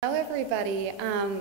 Hello, everybody. Um,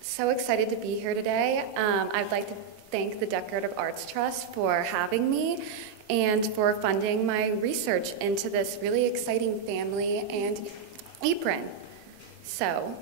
so excited to be here today. Um, I'd like to thank the Decorative Arts Trust for having me and for funding my research into this really exciting family and apron. So,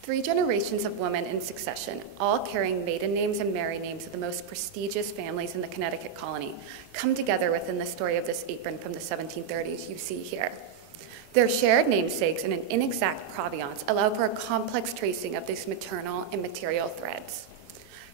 three generations of women in succession, all carrying maiden names and married names of the most prestigious families in the Connecticut colony, come together within the story of this apron from the 1730s you see here. Their shared namesakes and an inexact provenance allow for a complex tracing of these maternal and material threads.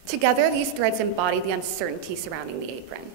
Together, these threads embody the uncertainty surrounding the apron.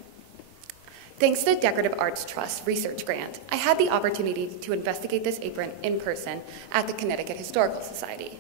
Thanks to the Decorative Arts Trust research grant, I had the opportunity to investigate this apron in person at the Connecticut Historical Society.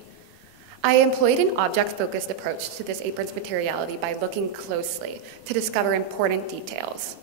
I employed an object-focused approach to this apron's materiality by looking closely to discover important details.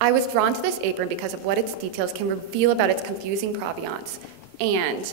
I was drawn to this apron because of what its details can reveal about its confusing provenance and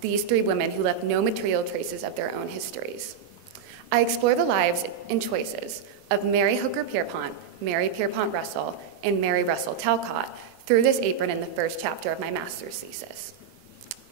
these three women who left no material traces of their own histories. I explore the lives and choices of Mary Hooker Pierpont, Mary Pierpont Russell, and Mary Russell Talcott through this apron in the first chapter of my master's thesis.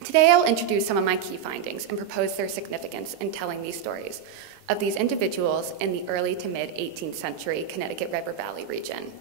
Today I'll introduce some of my key findings and propose their significance in telling these stories of these individuals in the early to mid 18th century Connecticut River Valley region.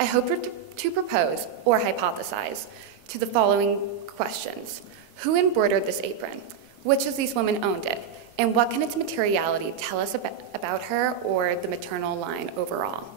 I hope to propose or hypothesize to the following questions. Who embroidered this apron? Which of these women owned it? And what can its materiality tell us about her or the maternal line overall?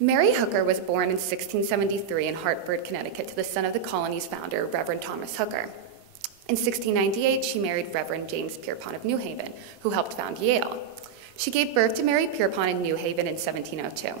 Mary Hooker was born in 1673 in Hartford, Connecticut, to the son of the colony's founder, Reverend Thomas Hooker. In 1698, she married Reverend James Pierpont of New Haven, who helped found Yale. She gave birth to Mary Pierpont in New Haven in 1702.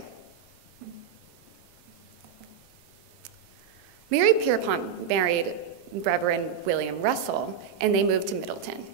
Mary Pierpont married Reverend William Russell, and they moved to Middletown.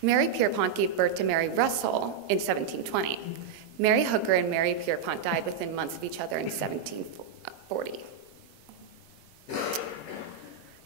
Mary Pierpont gave birth to Mary Russell in 1720. Mary Hooker and Mary Pierpont died within months of each other in 1740.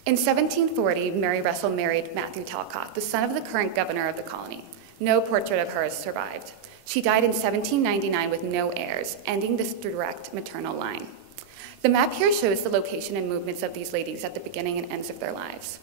In 1740, Mary Russell married Matthew Talcott, the son of the current governor of the colony. No portrait of her has survived. She died in 1799 with no heirs, ending this direct maternal line. The map here shows the location and movements of these ladies at the beginning and ends of their lives.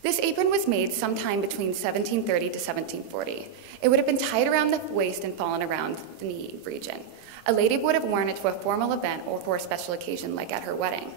This apron was made sometime between 1730 to 1740. It would have been tied around the waist and fallen around the knee region. A lady would have worn it to a formal event or for a special occasion, like at her wedding.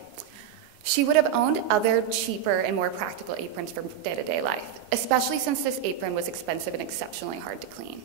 She would have owned other cheaper and more practical aprons for day to day life, especially since this apron was expensive and exceptionally hard to clean.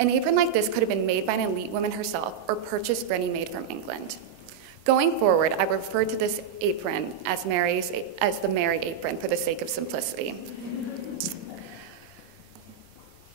An apron like this could have been made by an elite woman herself or purchased ready made from England. Going forward, I refer to this apron as, Mary's, as the Mary apron for the sake of simplicity.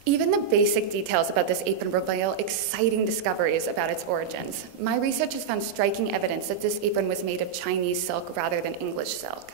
Even the basic details about this apron reveal exciting discoveries about its origins. My research has found striking evidence that this apron was made of Chinese silk rather than English silk.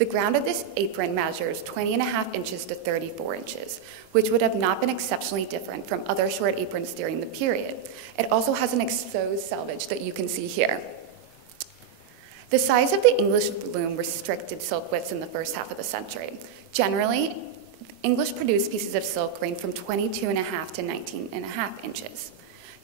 The ground of this apron measures 20 and a half inches to 34 inches, which would have not been exceptionally different from other short aprons during the period. It also has an exposed selvage that you can see here. The size of the English loom restricted silk widths in the first half of the century. Generally, English produced pieces of silk range from 22 and a half to 19 and a half inches.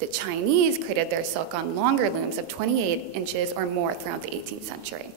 The Chinese created their silk on longer looms of 28 inches or more throughout the 18th century.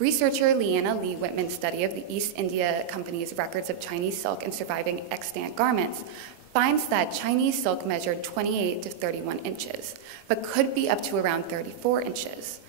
Researcher Leanna Lee Whitman's study of the East India Company's records of Chinese silk and surviving extant garments finds that Chinese silk measured 28 to 31 inches, but could be up to around 34 inches.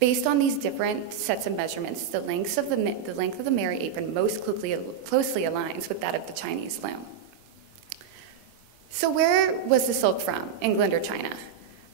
Based on these different sets of measurements, the, length of the, the, length of the Mary apron most closely, closely aligns with that of the Chinese loom. So where was the silk from, England or China?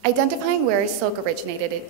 Identifying where silk originated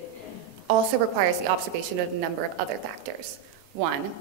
also requires the observation of a number of other factors. One,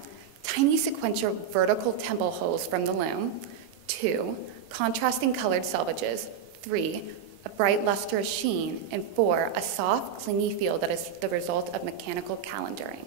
tiny sequential vertical temple holes from the loom. Two, contrasting colored selvages. Three, a bright lustrous sheen. And four, a soft, clingy feel that is the result of mechanical calendering.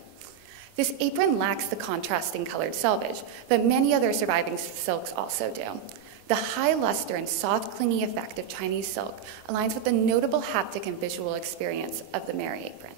This apron lacks the contrasting colored selvage, but many other surviving silks also do. The high luster and soft, clingy effect of Chinese silk aligns with the notable haptic and visual experience of the Mary apron.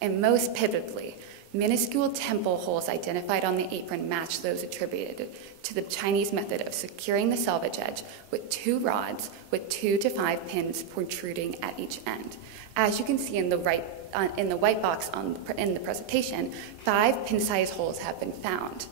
And most pivotally, Minuscule temple holes identified on the apron match those attributed to the Chinese method of securing the selvage edge with two rods with two to five pins protruding at each end. As you can see in the, right, uh, in the white box on, in the presentation, five pin-sized holes have been found.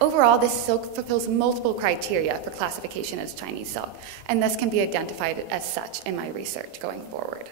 Overall, this silk fulfills multiple criteria for classification as Chinese silk, and thus can be identified as such in my research going forward.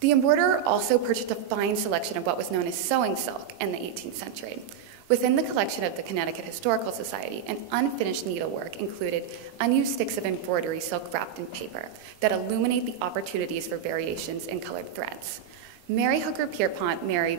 The embroiderer also purchased a fine selection of what was known as sewing silk in the 18th century. Within the collection of the Connecticut Historical Society, an unfinished needlework included unused sticks of embroidery silk wrapped in paper that illuminate the opportunities for variations in colored threads. Mary Hooker Pierpont Mary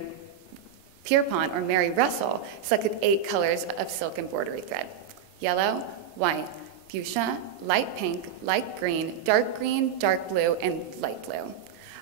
Pierpont or Mary Russell selected eight colors of silk embroidery thread yellow, white, fuchsia, light pink, light green, dark green, dark blue, and light blue.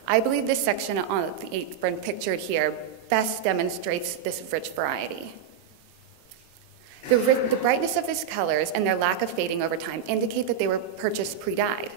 I believe this section on the apron pictured here best demonstrates this rich variety. The, the, brightness of these colors and their lack of fading over time indicate that they were purchased pre-dyed.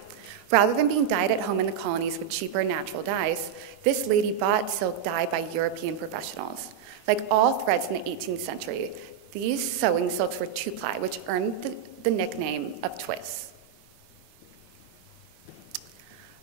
Rather than being dyed at home in the colonies with cheaper natural dyes, this lady bought silk dyed by European professionals. Like all threads in the 18th century, these sewing silks were two-ply, which earned the, the nickname of twists.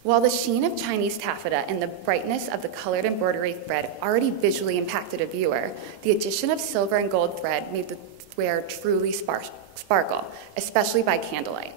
While the sheen of Chinese taffeta and the brightness of the colored embroidery thread already visually impacted a viewer, the addition of silver and gold thread made the wear truly spar sparkle, especially by candlelight.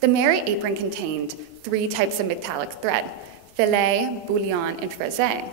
The Mary apron contained three types of metallic thread, filet, bouillon, and frisé.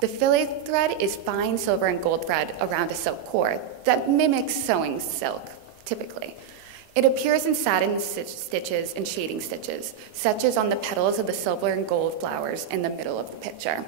The filet thread is fine silver and gold thread around a silk core that mimics sewing silk, typically. It appears in satin stitches and shading stitches, such as on the petals of the silver and gold flowers in the middle of the picture.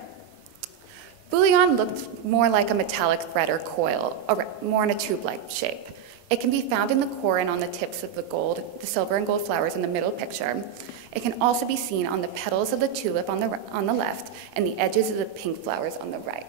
Bullion looked more like a metallic thread or coil, more in a tube-like shape. It can be found in the core and on the tips of the gold, the silver and gold flowers in the middle picture. It can also be seen on the petals of the tulip on the, on the left and the edges of the pink flowers on the right.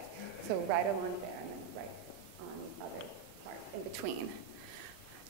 So right along there and then right on the other part in between.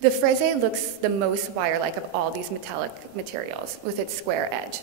The frise looks the most wire-like of all these metallic materials with its square edge.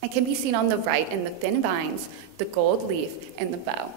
It can be seen on the right in the thin vines, the gold leaf, and the bow.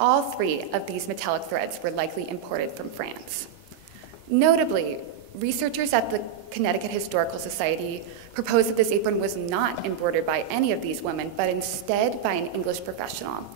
All three of these metallic threads were likely imported from France. Notably, researchers at the Connecticut Historical Society proposed that this apron was not embroidered by any of these women, but instead by an English professional.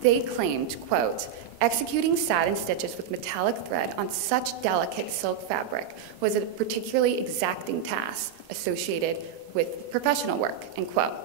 They claimed, quote, executing satin stitches with metallic thread on such delicate silk fabric was a particularly exacting task associated with professional work, end quote.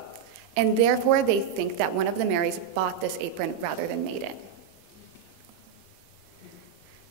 And therefore, they think that one of the Marys bought this apron rather than made it.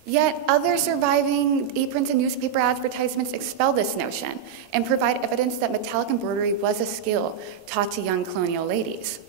Yet other surviving aprons and newspaper advertisements expel this notion and provide evidence that metallic embroidery was a skill taught to young colonial ladies.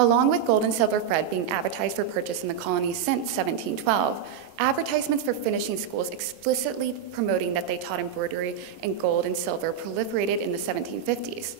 Along with gold and silver thread being advertised for purchase in the colonies since 1712, advertisements for finishing schools explicitly promoting that they taught embroidery in gold and silver proliferated in the 1750s.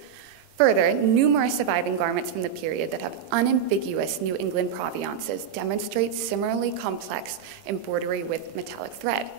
Further, numerous surviving garments from the period that have unambiguous New England provenances demonstrate similarly complex embroidery with metallic thread.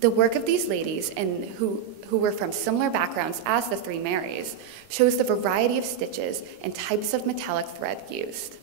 The work of these ladies, and who, who were from similar backgrounds as the three Marys, shows the variety of stitches and types of metallic thread used.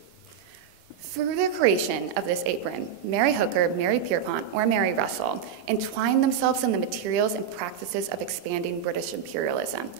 Through the creation of this apron, Mary Hooker, Mary Pierpont, or Mary Russell entwined themselves in the materials and practices of expanding British imperialism.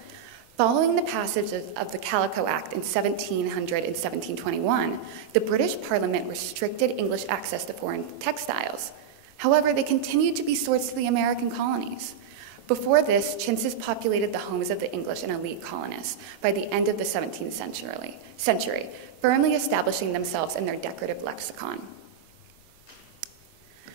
Following the passage of the Calico Act in 1700 and 1721, the British Parliament restricted English access to foreign textiles. However, they continued to be sourced to the American colonies. Before this, chintzes populated the homes of the English and elite colonists by the end of the 17th century, century firmly establishing themselves in their decorative lexicon.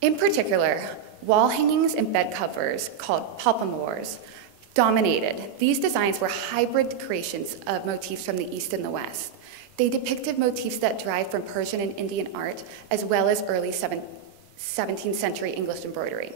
In particular, wall hangings and bed covers, called palampores, dominated. These designs were hybrid creations of motifs from the East and the West. They depicted motifs that derived from Persian and Indian art, as well as early 17th century English embroidery.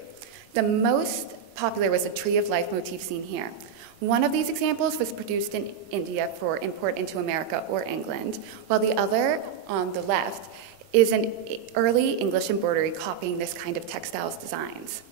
The most popular was a tree of life motif seen here. One of these examples was produced in India for import into America or England, while the other, on the left, is an early English embroidery copying this kind of textiles designs.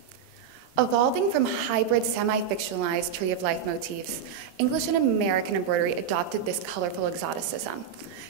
Evolving from hybrid semi-fictionalized tree of life motifs, English and American embroidery adopted this colorful exoticism.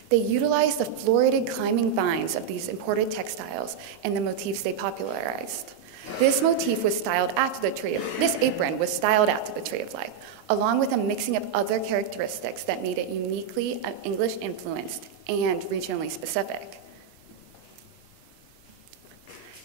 They utilized the florided climbing vines of these imported textiles and the motifs they popularized. This motif was styled after the tree of, life, this apron was styled after the tree of life, along with a mixing of other characteristics that made it uniquely uh, English influenced and regionally specific.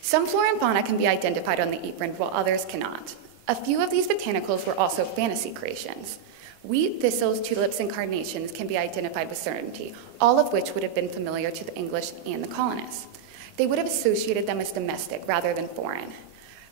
Some flora and fauna can be identified on the apron while others cannot. A few of these botanicals were also fantasy creations. Wheat, thistles, tulips, and carnations can be identified with certainty, all of which would have been familiar to the English and the colonists. They would have associated them as domestic rather than foreign.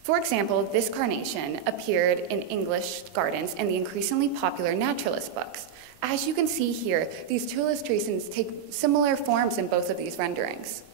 For example, this carnation appeared in English gardens and the increasingly popular naturalist books. As you can see here, these two illustrations take similar forms in both of these renderings.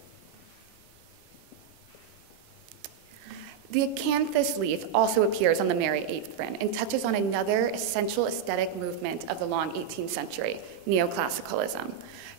The acanthus leaf also appears on the Mary apron and touches on another essential aesthetic movement of the long 18th century, neoclassicalism.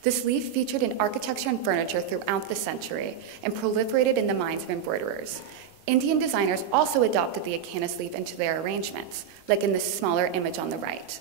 This leaf featured in architecture and furniture throughout the century and proliferated in the minds of embroiderers. Indian designers also adopted the acanthus leaf into their arrangements, like in this smaller image on the right.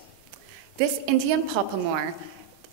This Indian palampore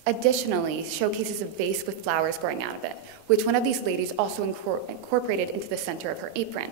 additionally showcases a vase with flowers growing out of it, which one of these ladies also incorporated into the center of her apron.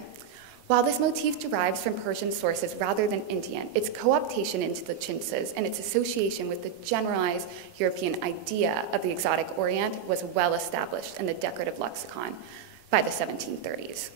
While this motif derives from Persian sources rather than Indian, its co-optation into the chintzes and its association with the generalized European idea of the exotic Orient was well established in the decorative lexicon by the 1730s.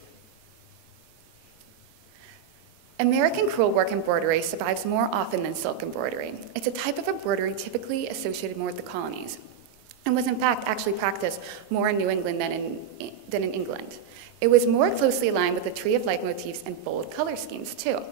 American crewel work embroidery survives more often than silk embroidery. It's a type of embroidery typically associated more with the colonies, and was in fact actually practiced more in New England than in, than in England. It was more closely aligned with the tree of life motifs and bold color schemes, too.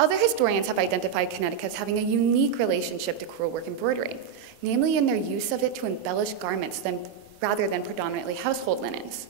Other historians have identified Connecticut as having a unique relationship to crewel work embroidery, namely in their use of it to embellish garments than, rather than predominantly household linens.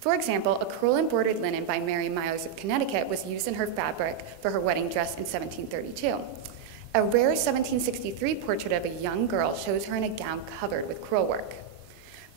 For example, a crewel embroidered linen by Mary Myers of Connecticut was used in her fabric for her wedding dress in 1732. A rare 1763 portrait of a young girl shows her in a gown covered with crewel work.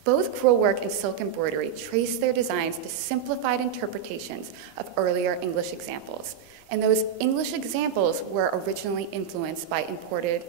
Both crewel work and silk embroidery trace their designs to simplified interpretations of earlier English examples, and those English examples were originally influenced by imported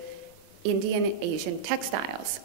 Indian and Asian textiles.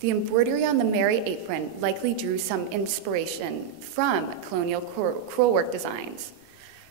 The embroidery on the Mary apron likely drew some inspiration from colonial crewel work designs.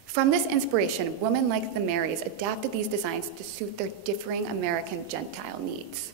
From this inspiration, women like the Marys adapted these designs to suit their differing American Gentile needs.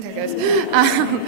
There goes. Um,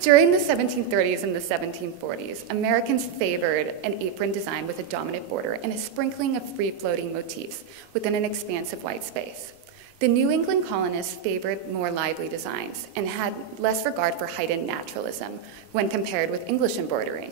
during the 1730s and the 1740s, Americans favored an apron design with a dominant border and a sprinkling of free floating motifs within an expansive white space. The New England colonists favored more lively designs and had less regard for heightened naturalism when compared with English embroidery.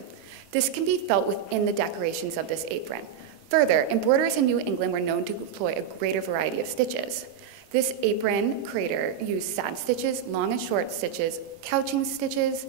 This can be felt within the decorations of this apron. Further, embroiderers in New England were known to employ a greater variety of stitches. This apron crater used sad stitches, long and short stitches, couching stitches,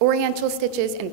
oriental stitches, and,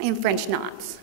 and French knots.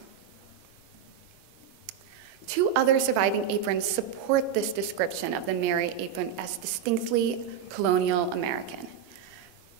Two other surviving aprons support this description of the Mary apron as distinctly colonial American.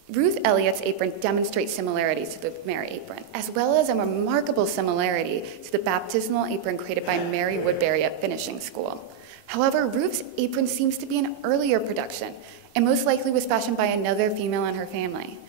Ruth Elliott's apron demonstrates similarities to the Mary apron, as well as a remarkable similarity to the baptismal apron created by Mary Woodbury at finishing school. However, Ruth's apron seems to be an earlier production and most likely was fashioned by another female in her family.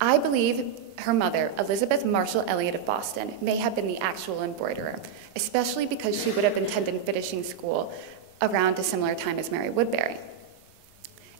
I believe her mother, Elizabeth Marshall Elliott of Boston, may have been the actual embroiderer, especially because she would have attended finishing school around a similar time as Mary Woodbury.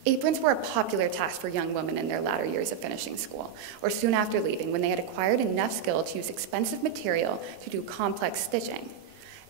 Aprons were a popular task for young women in their latter years of finishing school, or soon after leaving, when they had acquired enough skill to use expensive material to do complex stitching.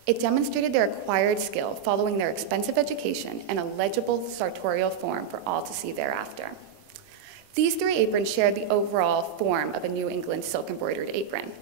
It demonstrated their acquired skill following their expensive education in a legible sartorial form for all to see thereafter. These three aprons shared the overall form of a New England silk embroidered apron,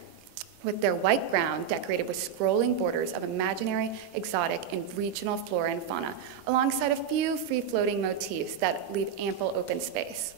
with their white ground decorated with scrolling borders of imaginary, exotic, and regional flora and fauna, alongside a few free floating motifs that leave ample open space.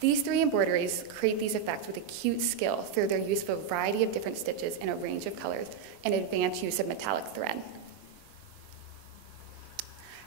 These three embroideries create these effects with acute skill through their use of a variety of different stitches in a range of colors and advanced use of metallic thread.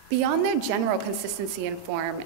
Beyond their general consistency in form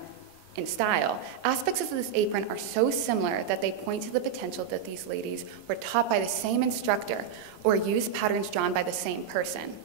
and style, aspects of this apron are so similar that they point to the potential that these ladies were taught by the same instructor or used patterns drawn by the same person.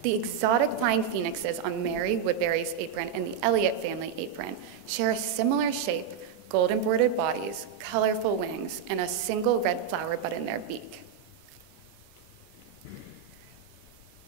The exotic flying phoenixes on Mary Woodbury's apron and the Elliott family apron share a similar shape, gold embroidered bodies, colorful wings, and a single red flower bud in their beak.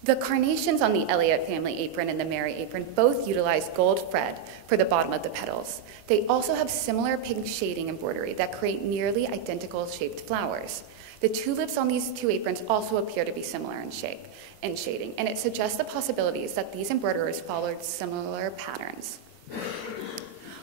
The carnations on the Elliott family apron and the Mary apron both utilize gold thread for the bottom of the petals. They also have similar pink shading embroidery that create nearly identical shaped flowers. The tulips on these two aprons also appear to be similar in shape and shading, and it suggests the possibilities that these embroiderers followed similar patterns.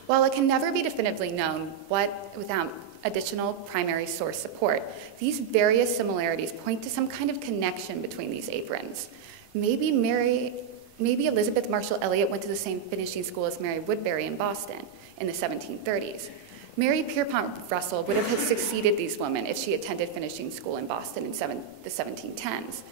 While it can never be definitively known what, without additional primary source support, these various similarities point to some kind of connection between these aprons. Maybe Mary, maybe Elizabeth Marshall Elliott went to the same finishing school as Mary Woodbury in Boston in the 1730s. Mary Pierpont Russell would have succeeded these women if she attended finishing school in Boston in seven, the 1710s.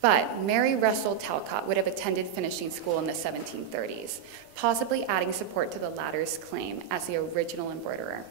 But Mary Russell Talcott would have attended finishing school in the 1730s, possibly adding support to the latter's claim as the original embroiderer.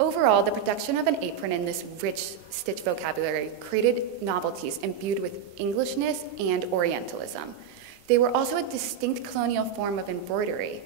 Overall, the production of an apron in this rich stitch vocabulary created novelties imbued with Englishness and Orientalism. They were also a distinct colonial form of embroidery.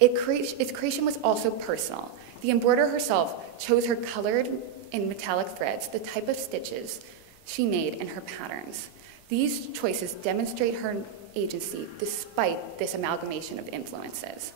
It cre- its creation was also personal. The embroiderer herself chose her colored and metallic threads, the type of stitches she made, and her patterns. These choices demonstrate her agency despite this amalgamation of influences.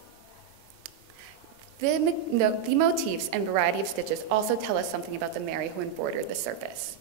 The, no, the motifs and variety of stitches also tell us something about the Mary who embroidered the surface.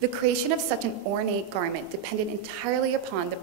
The creation of such an ornate garment depended entirely upon the,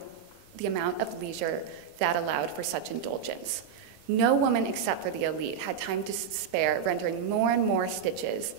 the amount of leisure that allowed for such indulgence. No woman except for the elite had time to spare, rendering more and more stitches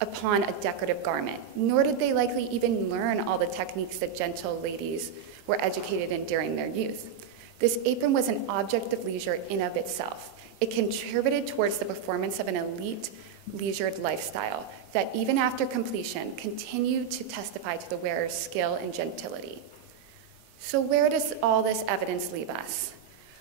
upon a decorative garment, nor did they likely even learn all the techniques that gentle ladies were educated in during their youth. This apron was an object of leisure in of itself. It contributed towards the performance of an elite, leisured lifestyle that, even after completion, continued to testify to the wearer's skill and gentility. So, where does all this evidence leave us?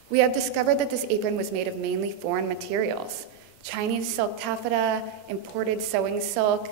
We have discovered that this apron was made of mainly foreign materials Chinese silk taffeta, imported sewing silk,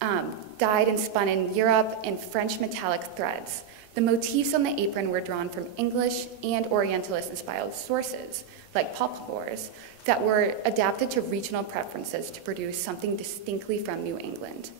um, dyed and spun in Europe, and French metallic threads. The motifs on the apron were drawn from English and Orientalist inspired sources like poplars, that were adapted to regional preferences to produce something distinctly from New England.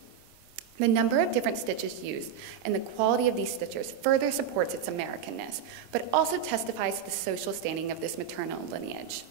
The number of different stitches used and the quality of these stitches further supports its Americanness, but also testifies to the social standing of this maternal lineage.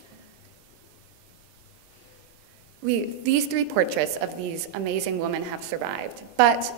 We, these three portraits of these amazing women have survived, but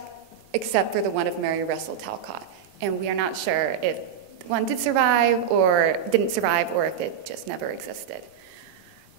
except for the one of Mary Russell Talcott. And we are not sure if one did survive or didn't survive or if it just never existed.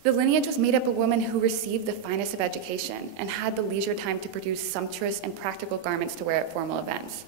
The lineage was made up of women who received the finest of education and had the leisure time to produce sumptuous and practical garments to wear at formal events.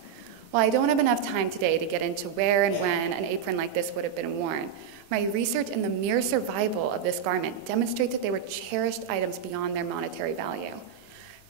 While I don't have enough time today to get into where and when an apron like this would have been worn, my research and the mere survival of this garment demonstrate that they were cherished items beyond their monetary value.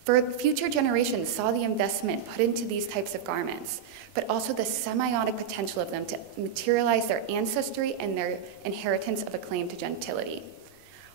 For future generations saw the investment put into these types of garments, but also the semiotic potential of them to materialize their ancestry and their inheritance of a claim to gentility.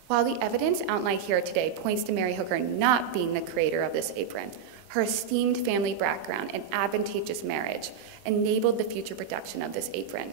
While the evidence outlined here today points to Mary Hooker not being the creator of this apron, her esteemed family background and advantageous marriage enabled the future production of this apron,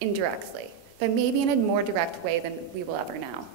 indirectly, but maybe in a more direct way than we will ever know.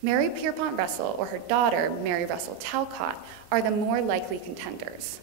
Mary Pierpont Russell or her daughter, Mary Russell Talcott, are the more likely contenders.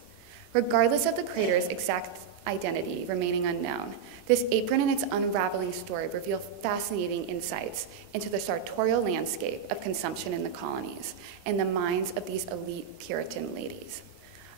Regardless of the creator's exact identity remaining unknown, this apron and its unraveling story reveal fascinating insights into the sartorial landscape of consumption in the colonies and the minds of these elite Puritan ladies.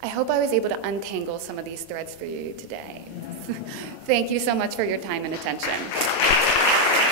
I hope I was able to untangle some of these threads for you today. Thank you so much for your time and attention.